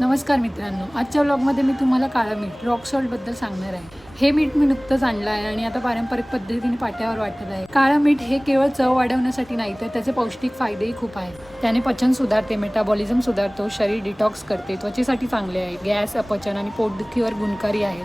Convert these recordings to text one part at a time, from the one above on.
नमस्कार मित्रांनो आजच्या ब्लॉगमध्ये मी तुम्हाला काळं मीठ रॉक सॉल्टबद्दल सांगणार आहे. हे मीठ मी नुकतंच आणलं आहे आणि आता पारंपरिक पद्धतीने पाट्यावर वाटत आहे. काळं मीठ हे केवळ चव वाढवण्यासाठी नाही तर त्याचे पौष्टिक फायदेही खूप आहेत. त्याने पचन सुधारते मेटाबॉलिझम सुधारतो शरीर डिटॉक्स करते त्वचेसाठी चांगले आहे. गॅस अपचन आणि पोटदुखीवर गुणकारी आहे.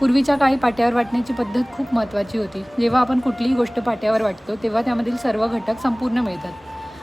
पूर्वीच्या काळी पाट्यावर वाटण्याची पद्धत खूप महत्त्वाची होती. जेव्हा आपण कुठलीही गोष्ट पाट्यावर वाटतो तेव्हा त्यामधील सर्व घटक संपूर्ण मिळतात.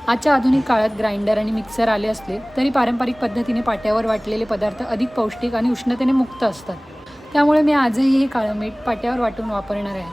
आजच्या आधुनिक काळात ग्राइंडर आणि मिक्सर आले असले तरी पारंपरिक पद्धतीने पाट्यावर वाटलेले पदार्थ अधिक पौष्टिक आणि उष्णतेने मुक्त असतात. त्यामुळे मी आजही हे काळं मीठ पाट्यावर वाटून वापरणार आहे.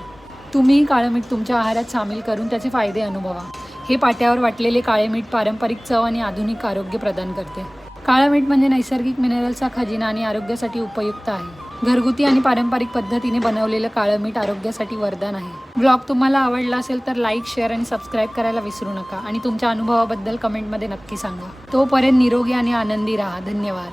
तुम्हीही काळं मीठ तुमच्या आहारात सामील करून त्याचे फायदे अनुभवा. हे पाट्यावर वाटलेले काळे मीठ पारंपरिक चव आणि आधुनिक आरोग्य प्रदान करते. काळं मीठ म्हणजे नैसर्गिक मिनरलचा खजिना आणि आरोग्यासाठी उपयुक्त आहे. घरगुती आणि पारंपरिक पद्धतीने बनवलेलं काळं मीठ आरोग्यासाठी वरदान आहे. ब्लॉग तुम्हाला आवडला असेल तर लाईक शेअर आणि सबस्क्राईब करायला विसरू नका. आणि तुमच्या अनुभवाबद्दल कमेंटमध्ये नक्की सांगा. तोपर्यंत निरोगी आणि आनंदी राहा. धन्यवाद.